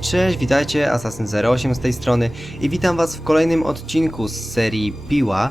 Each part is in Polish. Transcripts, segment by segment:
Cześć, witajcie, Assassin08 z tej strony i witam was w kolejnym odcinku z serii Piła.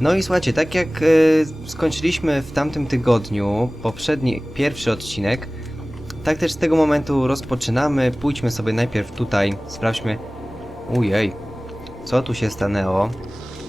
No i słuchajcie, tak jak e, skończyliśmy w tamtym tygodniu poprzedni, pierwszy odcinek, tak też z tego momentu rozpoczynamy. Pójdźmy sobie najpierw tutaj, sprawdźmy... Ujej, co tu się stanęło?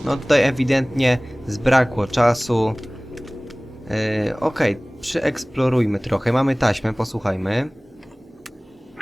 No tutaj ewidentnie zbrakło czasu. Yy, Okej, przyeksplorujmy trochę. Mamy taśmę, posłuchajmy.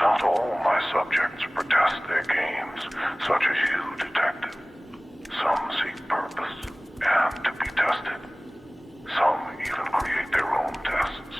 Not all my subjects protest their games, such as you, Detective. Some seek purpose and to be tested. Some even create their own tests.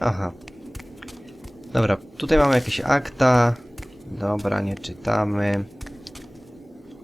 Aha. Dobra, tutaj mamy jakieś akta. Dobra, nie czytamy.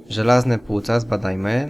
Żelazne płuca, zbadajmy.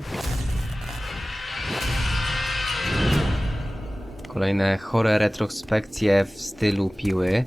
Kolejne chore retrospekcje w stylu piły.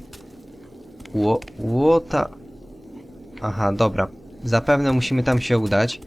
Ło, łota... Aha, dobra. Zapewne musimy tam się udać.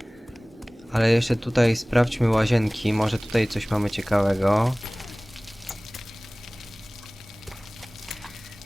Ale jeszcze tutaj sprawdźmy łazienki. Może tutaj coś mamy ciekawego.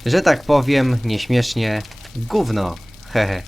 Że tak powiem, nieśmiesznie, gówno. Hehe.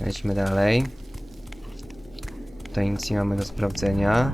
Lećmy dalej. Tutaj nic nie mamy do sprawdzenia.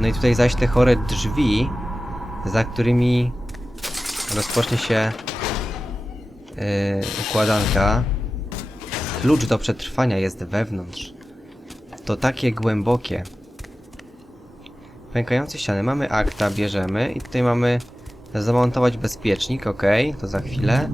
No i tutaj zaś te chore drzwi, za którymi rozpocznie się yy, układanka. Klucz do przetrwania jest wewnątrz. To takie głębokie. Pękające ściany. Mamy akta, bierzemy i tutaj mamy zamontować bezpiecznik, ok, to za chwilę.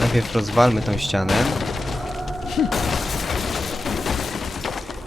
Najpierw rozwalmy tą ścianę.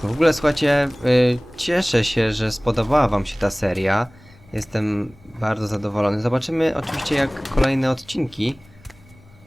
W ogóle słuchajcie, y, cieszę się, że spodobała wam się ta seria. Jestem bardzo zadowolony. Zobaczymy oczywiście jak kolejne odcinki.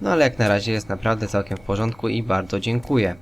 No ale jak na razie jest naprawdę całkiem w porządku i bardzo dziękuję.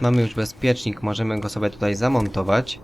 Mamy już bezpiecznik, możemy go sobie tutaj zamontować.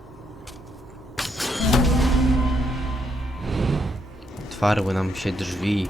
Otwarły nam się drzwi.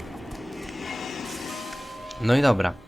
No i dobra.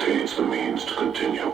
Contains the means to continue.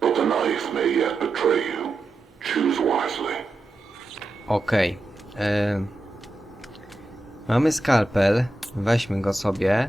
But the knife may yet betray you. Choose wisely. Okej. Em, Mamy skalpel. Weźmy go sobie.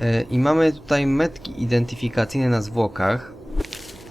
E, I mamy tutaj metki identyfikacyjne na zwłokach.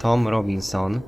Tom Robinson.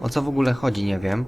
O co w ogóle chodzi, nie wiem.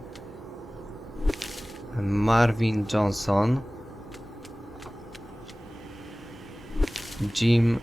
Marvin Johnson. Jim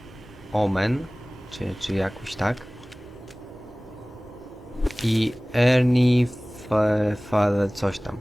Omen. Czy, czy jakoś tak. I Ernie Fa- Fal coś tam.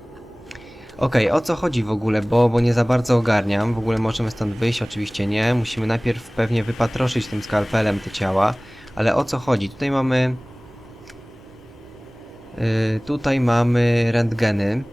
Okej, o co chodzi w ogóle, bo, bo nie za bardzo ogarniam. W ogóle możemy stąd wyjść, oczywiście nie. Musimy najpierw pewnie wypatroszyć tym skalpelem te ciała. Ale o co chodzi? Tutaj mamy... Yy, tutaj mamy rentgeny.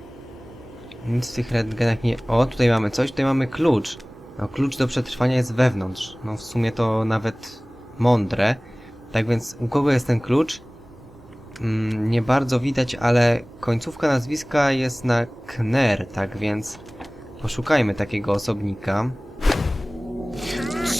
Nic w tych rentgenach nie... O, tutaj mamy coś, tutaj mamy klucz. No, klucz do przetrwania jest wewnątrz. No, w sumie to nawet mądre. Tak więc, u kogo jest ten klucz? Mm, nie bardzo widać, ale końcówka nazwiska jest na Kner, tak więc poszukajmy takiego osobnika.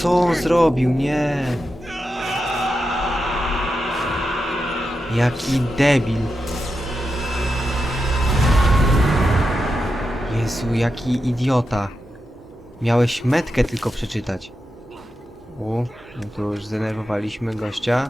Co on zrobił? Nie! Jaki debil! Jezu, jaki idiota! Miałeś metkę tylko przeczytać. U, no to już zdenerwowaliśmy gościa.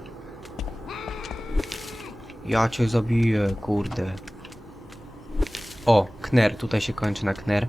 Ja cię zabiję, kurde. O, Kner, tutaj się kończy na Kner.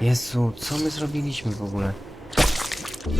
Jezu, co my zrobiliśmy w ogóle?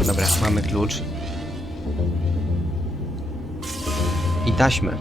Dobra, mamy klucz. I taśmę.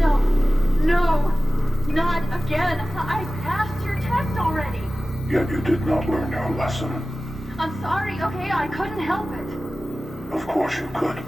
No, no, not again. I passed your test already. Yet you did not learn your lesson. I'm sorry, okay? I couldn't help it. Of course you could.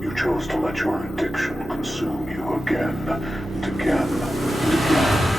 You chose to let your addiction consume you again and again and again.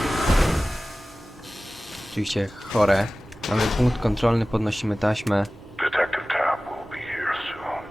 Oczywiście chore. Mamy punkt kontrolny, podnosimy taśmę. Detective Tab will be here soon.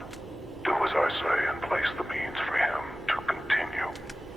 Do as I say and place the means for him to continue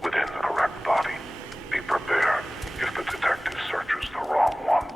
within the correct body. Be prepared if the detective searches the wrong one.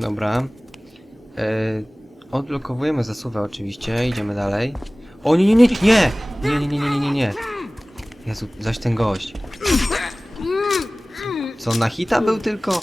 Dobra. E, odblokowujemy zasuwę oczywiście, idziemy dalej. O nie, nie, nie, nie! Nie, nie, nie, nie, nie, nie, nie. Jezu, zaś ten gość. Co, na hita był tylko?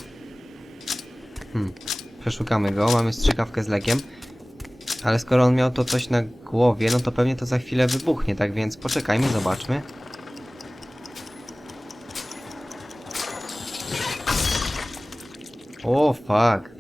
Hmm, przeszukamy go, mamy strzykawkę z lekiem. Ale skoro on miał to coś na głowie, no to pewnie to za chwilę wybuchnie, tak więc poczekajmy, zobaczmy. O, fuck.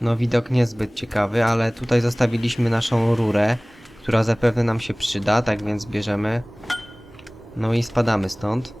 No widok niezbyt ciekawy, ale tutaj zostawiliśmy naszą rurę, która zapewne nam się przyda, tak więc bierzemy. No i spadamy stąd.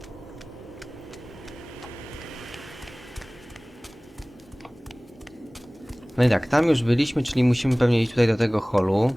No i tak, tam już byliśmy, czyli musimy pewnie iść tutaj do tego holu.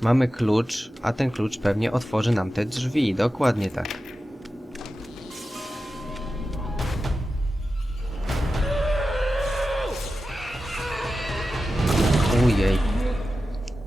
Mamy klucz, a ten klucz pewnie otworzy nam te drzwi, dokładnie tak.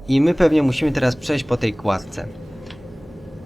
I my pewnie musimy teraz przejść po tej kładce.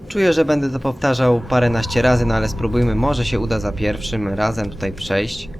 Czuję, że będę to powtarzał paręnaście razy, no ale spróbujmy, może się uda za pierwszym razem tutaj przejść.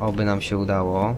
Oby nam się udało.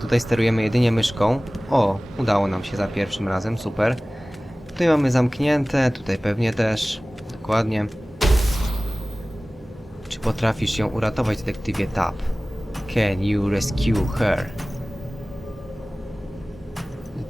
Tutaj sterujemy jedynie myszką. O, udało nam się za pierwszym razem, super. Tutaj mamy zamknięte, tutaj pewnie też. Dokładnie. Czy potrafisz ją uratować, detektywie Tap? Can you rescue her?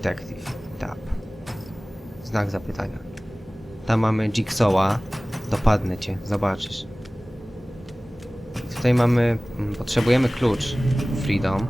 Detective Tap. Znak zapytania. Tam mamy Jigsawa. Dopadnę cię, zobaczysz. Tutaj mamy... mm, Potrzebujemy klucz. Freedom.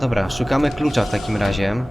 Dobra, szukamy klucza w takim razie.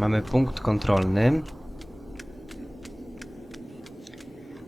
Mamy punkt kontrolny.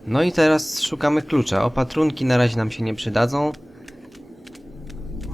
No i teraz szukamy klucza. Opatrunki na razie nam się nie przydadzą.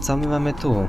Co my mamy tu?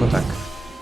No tak.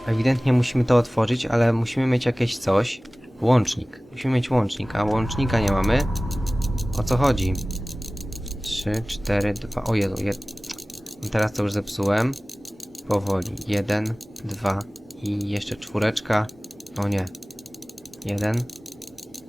Ewidentnie musimy to otworzyć, ale musimy mieć jakieś coś. Łącznik. Musimy mieć łącznik, a łącznika nie mamy. O co chodzi? 3, 4, 2. O Jezu, jed... Teraz to już zepsułem. Powoli. 1, 2 i jeszcze czwóreczka. O nie. 1.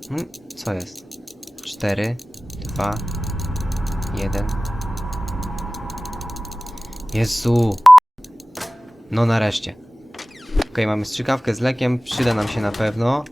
Hmm, co jest? 4, 2, 1. Jezu. No nareszcie. Okej, mamy strzykawkę z lekiem, przyda nam się na pewno.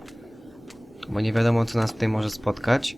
Bo nie wiadomo co nas tutaj może spotkać.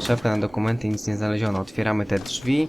Szafka na dokumenty, nic nie znaleziono. Otwieramy te drzwi.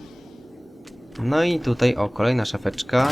No i tutaj, o, kolejna szafeczka.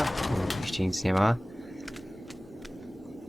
Oczywiście nic nie ma.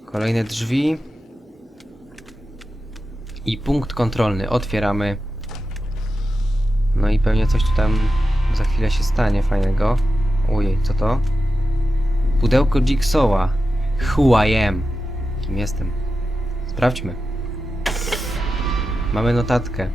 Kolejne drzwi. I punkt kontrolny. Otwieramy. No i pewnie coś tu tam za chwilę się stanie fajnego. Ojej, co to? Pudełko Jigsawa. Who I am. Kim jestem? Sprawdźmy. Mamy notatkę.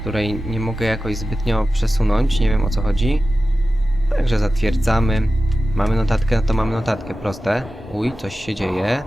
Której nie mogę jakoś zbytnio przesunąć. Nie wiem o co chodzi. Także zatwierdzamy. Mamy notatkę, no to mamy notatkę. Proste. Uj, coś się dzieje.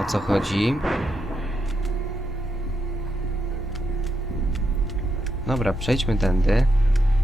O co chodzi? Dobra, przejdźmy tędy.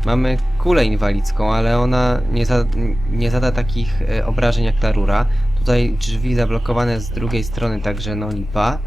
Mamy kulę inwalidzką, ale ona nie, za, nie zada takich e, obrażeń jak ta rura. Tutaj drzwi zablokowane z drugiej strony, także no lipa.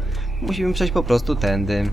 Musimy przejść po prostu tędy.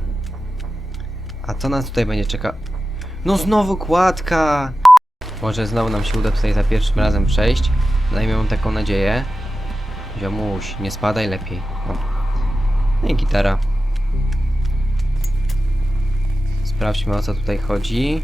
A co nas tutaj będzie czeka? No znowu kładka! Może znowu nam się uda tutaj za pierwszym razem przejść. Dajmy mam taką nadzieję. Ziomuś, nie spadaj lepiej. O. No i gitara. Sprawdźmy o co tutaj chodzi.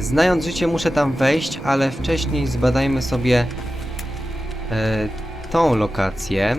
Znając życie muszę tam wejść, ale wcześniej zbadajmy sobie e, tą lokację.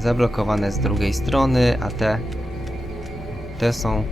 Zablokowane z drugiej strony, a te te są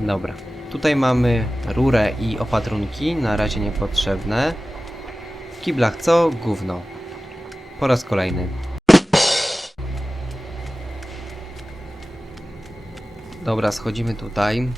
Dobra. Tutaj mamy rurę i opatrunki, na razie niepotrzebne. W kiblach co? Gówno. Po raz kolejny. Dobra, schodzimy tutaj.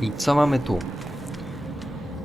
I co mamy tu?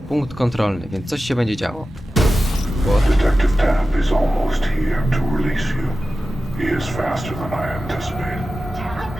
Punkt kontrolny, więc coś się będzie działo. Detective Tapp is almost here to release you. He is faster than I anticipated. Tap?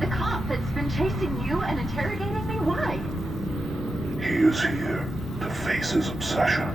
The cop that's been chasing you and interrogating me? Why? He is here to face his obsession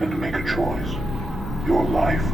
and to make a choice. Your life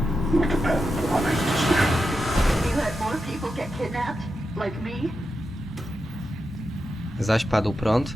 Zaś padł prąd.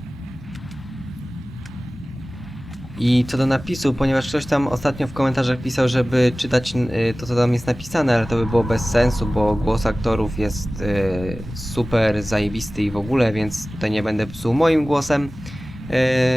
I co do napisu, ponieważ ktoś tam ostatnio w komentarzach pisał, żeby czytać y, to, co tam jest napisane, ale to by było bez sensu, bo głos aktorów jest y, super zajebisty i w ogóle, więc tutaj nie będę psuł moim głosem.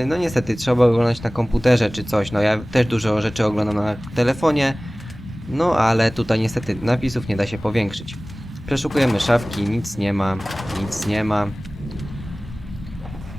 Y, no niestety, trzeba oglądać na komputerze czy coś. No ja też dużo rzeczy oglądam na telefonie, no ale tutaj niestety napisów nie da się powiększyć. Przeszukujemy szafki, nic nie ma, nic nie ma.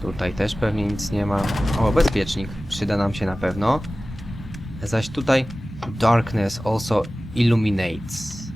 Tutaj też pewnie nic nie ma. O, bezpiecznik. Przyda nam się na pewno. Zaś tutaj Darkness also illuminates.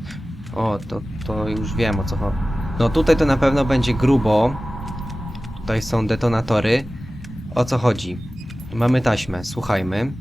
O, to, to już wiem o co chodzi. No tutaj to na pewno będzie grubo. Tutaj są detonatory. O co chodzi? Mamy taśmę, słuchajmy.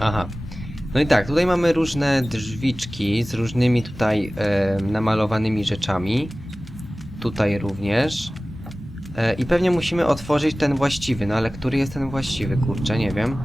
Aha. No i tak, tutaj mamy różne drzwiczki z różnymi tutaj e, namalowanymi rzeczami. Tutaj również. E, I pewnie musimy otworzyć ten właściwy, no ale który jest ten właściwy? Kurczę, nie wiem.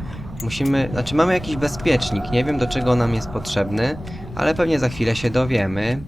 Musimy, znaczy mamy jakiś bezpiecznik, nie wiem do czego nam jest potrzebny, ale pewnie za chwilę się dowiemy.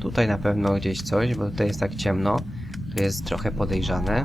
Tutaj na pewno gdzieś coś, bo tutaj jest tak ciemno. To jest trochę podejrzane.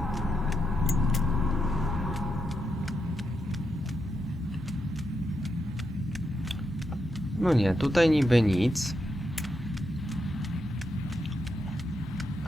No nie, tutaj niby nic.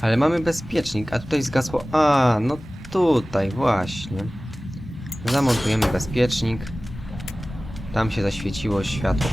Ale mamy bezpiecznik, a tutaj zgasło... A, no tutaj właśnie. Zamontujemy bezpiecznik. Tam się zaświeciło światło.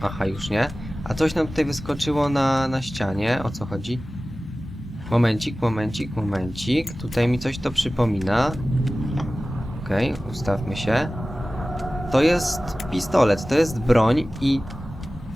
Aha, już nie. A coś nam tutaj wyskoczyło na, na ścianie. O co chodzi? Momencik, momencik, momencik. Tutaj mi coś to przypomina. Okej, okay, ustawmy się. To jest pistolet, to jest broń i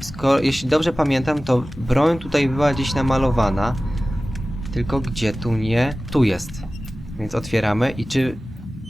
skoro, jeśli dobrze pamiętam, to broń tutaj była gdzieś namalowana. Tylko gdzie tu nie? Tu jest. Więc otwieramy i czy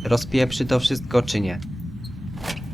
rozpieprzy to wszystko, czy nie?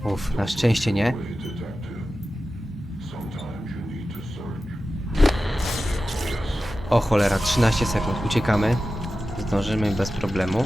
Uff, na szczęście nie. O cholera, 13 sekund, uciekamy. Zdążymy bez problemu.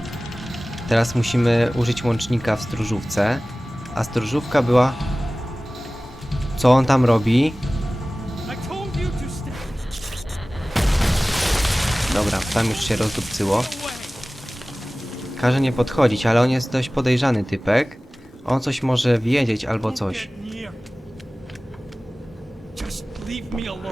Teraz musimy użyć łącznika w stróżówce. A stróżówka była... Co on tam robi? Dobra, tam już się rozdupcyło. Każe nie podchodzić, ale on jest dość podejrzany typek. On coś może wiedzieć albo coś.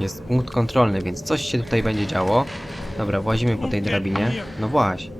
Jest punkt kontrolny, więc coś się tutaj będzie działo. Dobra, włazimy po tej drabinie. No właź.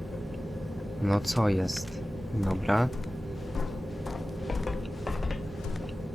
No co jest? Dobra.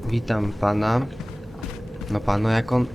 Witam pana. No pano, jak on...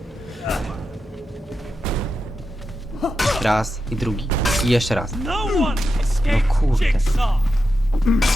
Raz i drugi. I jeszcze raz. No No kurde.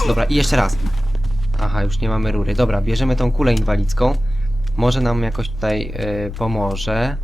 Dobra, i jeszcze raz. Aha, już nie mamy rury. Dobra, bierzemy tą kulę inwalidzką. Może nam jakoś tutaj y, pomoże.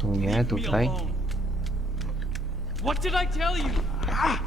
Tu nie, tutaj.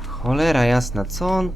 Cholera jasna, co on...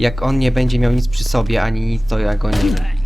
Jak on nie będzie miał nic przy sobie, ani nic, to ja go nie.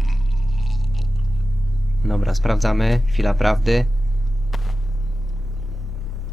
Dobra, sprawdzamy. Chwila prawdy.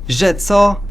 Że co?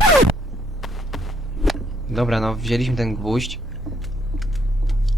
Dobra, no wzięliśmy ten gwóźdź.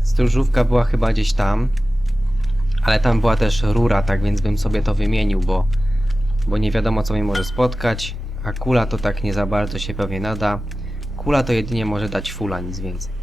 Stróżówka była chyba gdzieś tam. Ale tam była też rura, tak więc bym sobie to wymienił, bo... Bo nie wiadomo co mnie może spotkać. A kula to tak nie za bardzo się pewnie nada. Kula to jedynie może dać fula, nic więcej.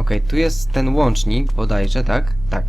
Okej, tu jest ten łącznik bodajże, tak? Tak.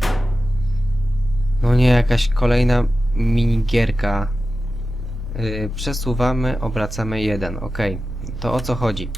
No nie, jakaś kolejna minigierka. Yy, przesuwamy, obracamy jeden, okej. To o co chodzi?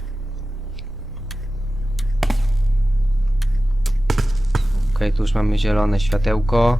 Okej, tu już mamy zielone światełko.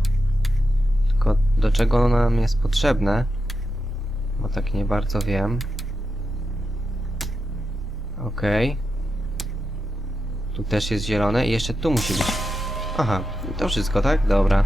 Tylko do czego ono nam jest potrzebne? Bo tak nie bardzo wiem. Okej. Tu też jest zielone i jeszcze tu musi być. Aha, to wszystko, tak? Dobra.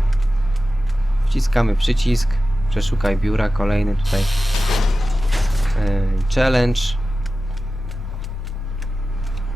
Wciskamy przycisk. Przeszukaj biura, kolejny tutaj. Yy, challenge.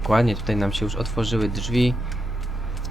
Dokładnie, tutaj nam się już otworzyły drzwi.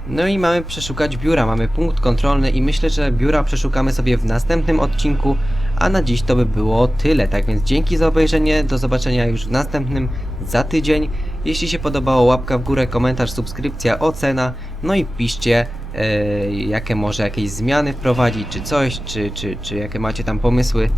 No i mamy przeszukać biura, mamy punkt kontrolny i myślę, że biura przeszukamy sobie w następnym odcinku, a na dziś to by było tyle. Tak więc dzięki za obejrzenie, do zobaczenia już w następnym za tydzień. Jeśli się podobało, łapka w górę, komentarz, subskrypcja, ocena, no i piszcie, e, jakie może jakieś zmiany wprowadzić, czy coś, czy, czy, czy jakie macie tam pomysły,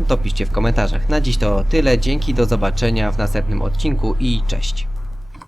no to piszcie w komentarzach. Na dziś to tyle, dzięki, do zobaczenia w następnym odcinku i cześć.